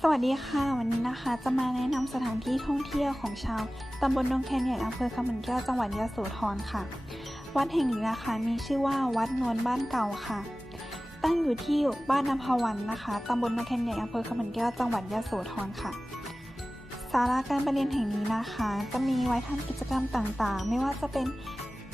สวัสดีค่ะ วันนี้นะคะ จะมาแนะนำสถานที่ท่องเที่ยวของชาวตำบลดงแคนใหญ่อำเภอคำมือนแก้วจังหวัดยะโสธรค่ะ วัดแห่งนี้นะคะมีชื่อว่าวัดนวลบ้านเก่าค่ะ ตั้งอยู่ที่บ้านนภวันนะคะตำบลดงแคนใหญ่อำเภอคำมือนแก้วจังหวัดยะโสธรค่ะศาลาการประเรียนแห่งนี้นะคะ จะมีไว้ทำกิจกรรมต่างๆ ไม่ว่าจะเป็น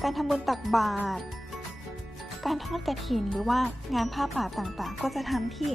การทำบุญตักบาตรการทอดกระถินหรือว่างานผ้าป่าต่างๆ ก็จะทำที่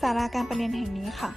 ศาลาการประเรียนแห่งนี้ค่ะ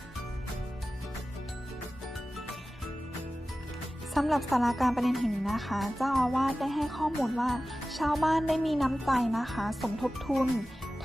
ำหรับสาราการประเด็นแห่งนี้นะคะ เจ้าอาวาสได้ให้ข้อมูลว่า ชาวบ้านได้มีน้ำใจนะคะ สมทบทุน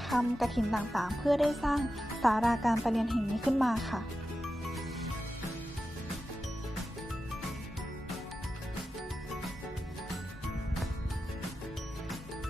ทำกระถินต่างๆ เพื่อได้สร้างสาราการประเรียนแห่งนี้ขึ้นมาค่ะ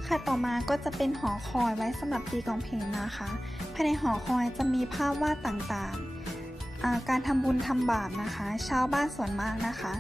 ค่ะต่อมาก็จะเป็นหอคอยไว้สำหรับตีกองเพลงนะคะ ภายในหอคอยจะมีภาพวาดต่างๆ การทำบุญทำบาปนะคะ ชาวบ้านส่วนมากนะคะ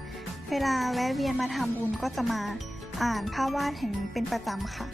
เวลาแวะเวียนมาทำบุญก็จะมาอ่านภาพวาดแห่งนี้เป็นประจำค่ะ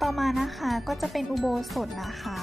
ต่อมานะคะก็จะเป็นอุโบสถนะคะ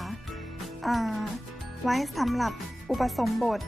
ไว้สำหรับอุปสมบท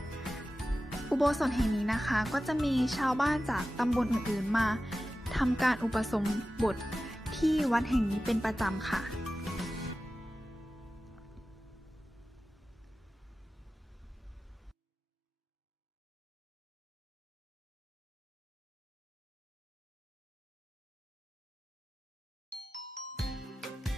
อุโบสถแห่งนี้นะคะ ก็จะมีชาวบ้านจากตำบลอื่นๆมาทำการอุปสมบทที่วัดแห่งนี้เป็นประจำค่ะ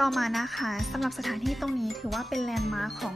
ต่อมานะคะสำหรับสถานที่ตรงนี้ถือว่าเป็นแลนด์มาร์คของ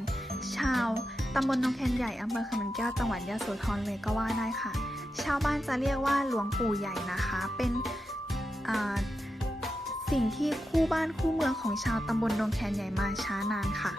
ชาวตำบลนงแคนใหญ่อำเภอขมันแก้วจังหวัดยะโสธรเลยก็ว่าได้ค่ะ ชาวบ้านจะเรียกว่าหลวงปู่ใหญ่นะคะ เป็นสิ่งที่คู่บ้านคู่เมืองของชาวตำบลดงแคนใหญ่มาช้านานค่ะ